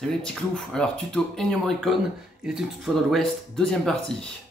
Salut les petits clous, alors tuto Ennio Morricone, il était une toute fois dans l'Ouest, deuxième partie.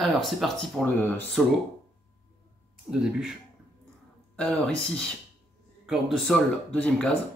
Alors c'est parti pour le solo de début. Alors ici, corde de sol, deuxième case,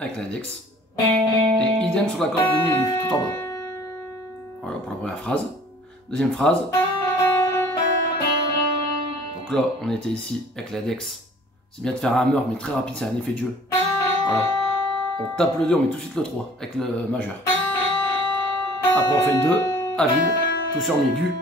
avec l'index. Et idem sur la corde de milieu, tout en bas. Voilà pour la première phrase. Deuxième phrase. Donc là, on était ici avec l'index. C'est bien de faire un hammer, mais très rapide, c'est un effet de jeu. Voilà. On tape le 2, on met tout de suite le 3 avec le majeur. Après on fait le 2 à vide, tout sur mi aigu.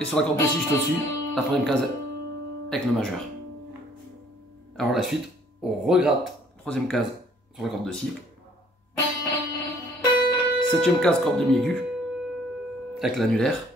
Et sur la corde de si juste au-dessus, la troisième case avec le majeur. Alors la suite, on regratte troisième case sur la corde de si. Septième case, corde de mi aigu avec l'annulaire.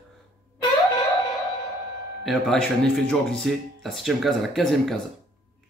Et là pareil, je fais un effet de jour glissé, la septième case à la quinzième case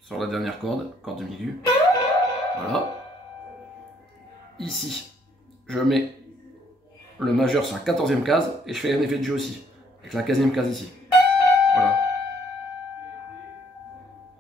sur la dernière corde, corde de mi aigu. Voilà. Ici, je mets le majeur sur la quatorzième case et je fais un effet de jeu aussi. Avec la 15 case ici. Voilà.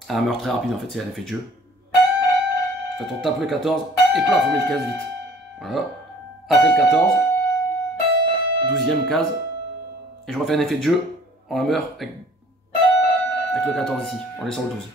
Un hammer très rapide en fait, c'est un effet de jeu. En fait, on tape le 14 et plaf, on met le 15 vite. Voilà. Après le 14, 12e case. Et je refais un effet de jeu en hammer avec, avec le 14 ici, en laissant le 12.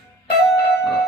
Voilà.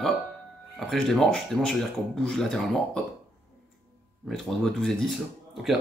Voilà. Après, je démanche. Démanche, ça veut dire qu'on bouge latéralement. Hop. Je mets trois doigts 12 et 10 là. Donc là,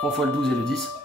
3 fois le 12 et le 10.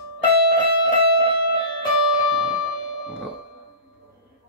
Voilà.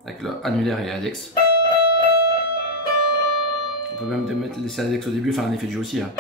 Avec le annulaire et l'index. On peut même mettre, laisser l'index au début, faire un effet de jeu aussi. Hein.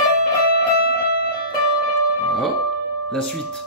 Voilà. La suite,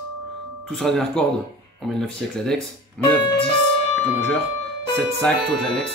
tout sur la dernière corde, on met le 9 ici avec l'index. 9, 10 avec le majeur. 7, 5, tout avec l'index.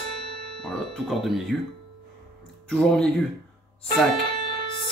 Voilà, tout corde de mi-aigu. Toujours mi-aigu. 5,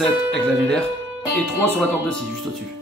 7 avec l'annulaire et 3 sur la corde de si, juste au-dessus.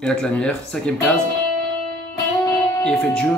Et avec l'annulaire, cinquième case et effet de jeu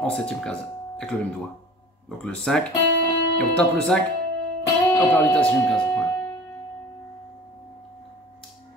en septième case avec le même doigt. Donc le 5 et on tape le 5 et on perd vite la sixième case.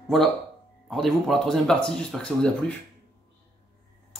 Voilà. voilà. Rendez-vous pour la troisième partie, j'espère que ça vous a plu.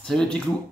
Salut les petits clous